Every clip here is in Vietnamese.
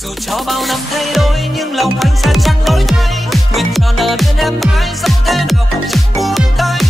dù cho bao năm thay đổi, nhưng lòng anh sẽ chẳng đổi thay. Nguyện tròn ở bên em mãi dẫu thế nào cũng chẳng buông tay.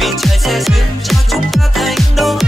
Vì trời sẽ duyên cho chúng ta thành đôi.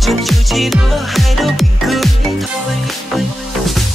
Chừng chừ chỉ nữa, hai đứa mình cưới thôi.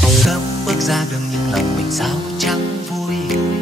Sớm bước ra đường, nhưng lòng mình sao chẳng vui.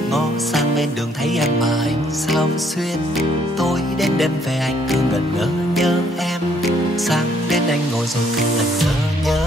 Ngó sang bên đường, thấy em mà anh sao xuyên. Tối đến đêm về, anh cứ ngẩn ngơ nhớ em. Sáng đến anh ngồi rồi cứ ngẩn ngơ nhớ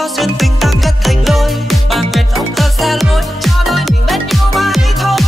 cho duyên tình ta kết thành đôi. Bằng nguyện ông thơ xe lối cho đôi mình bên nhau mãi thôi.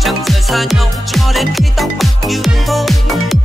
Chẳng rời xa nhau cho đến khi tóc bạc như vôi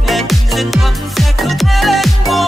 nên duyên thắm sẽ cứ thế lên ngôi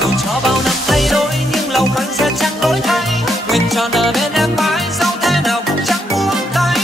dù cho bao năm thay đổi, nhưng lòng anh sẽ chẳng đổi thay. Nguyện tròn ở bên em mãi, dẫu thế nào cũng chẳng buông tay.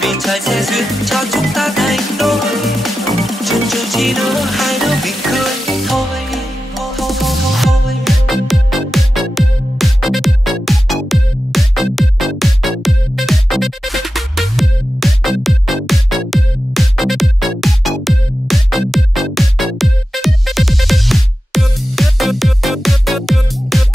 Vì trời sẽ duyên cho chúng ta thành đôi. Chung chung chi nữa, hai đứa mình cưới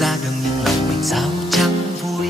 ra đường nhưng lòng mình sao chẳng vui.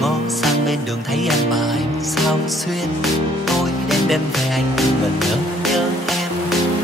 Ngó sang bên đường thấy em mà anh sao xuyên. Tối đến đêm về anh vẫn ngẩn nhớ em.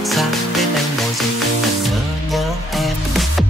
Sang bên anh ngồi rồi cứ ngẩn nhớ em.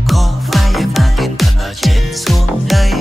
Có phải em là thiên thần ở trên xuống đây,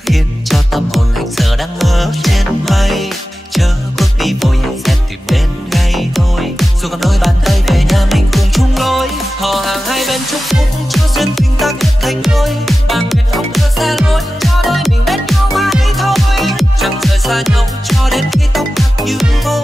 khiến cho tâm hồn anh giờ đang ở trên mây. Chớ bước đi vội, anh sẽ tìm đến ngay thôi. Dù còn đôi bàn tay về nhà mình cùng chung lối, họ hàng hai bên chúc phúc cho duyên tình ta kết thành đôi. Xa nhau cho đến khi tóc bạc như vôi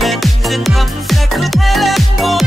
nên tình duyên thắm sẽ cứ thế lên ngôi.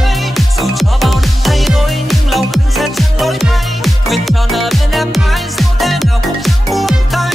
Dù cho bao năm thay đổi, nhưng lòng anh sẽ chẳng đổi thay. Nguyện tròn ở bên em mãi dẫu thế nào cũng chẳng buông tay.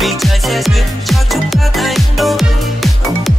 Vì trời sẽ duyên cho chúng ta thành đôi.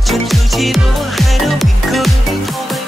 Chừng chừ chi nữa hai đứa mình cưới thôi.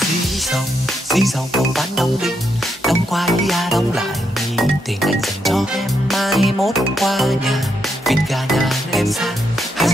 Dí dòng dí dòng cầu bán đóng đinh. Đóng qua ý à đóng lại nhì tình anh dành cho em. Mai mốt qua nhà việt gà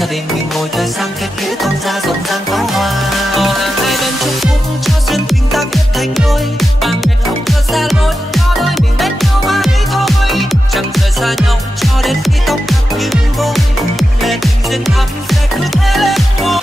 gia đình mình ngồi thời sang kết nghĩa thông gia rộn ràng pháo hoa. Có hàng hai bên chúc phúc cho duyên tình ta kết thành đôi. Bằng nguyện không thơ xa lối cho đôi mình bên nhau mãi thôi. Chẳng rời xa nhau cho đến khi tóc bạc như vôi. Để tình duyên thắm sẽ cứ thế lên ngôi.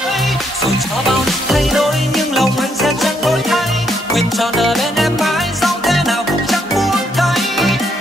Dù cho bao năm thay đổi, nhưng lòng anh sẽ chẳng đổi thay. Nguyện tròn ở bên em mãi dẫu thế nào cũng chẳng buông tay.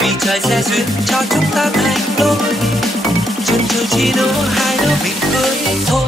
Vì trời sẽ duyên cho chúng ta thành đôi. Chân chừ chi nữa hai mình cưới thôi.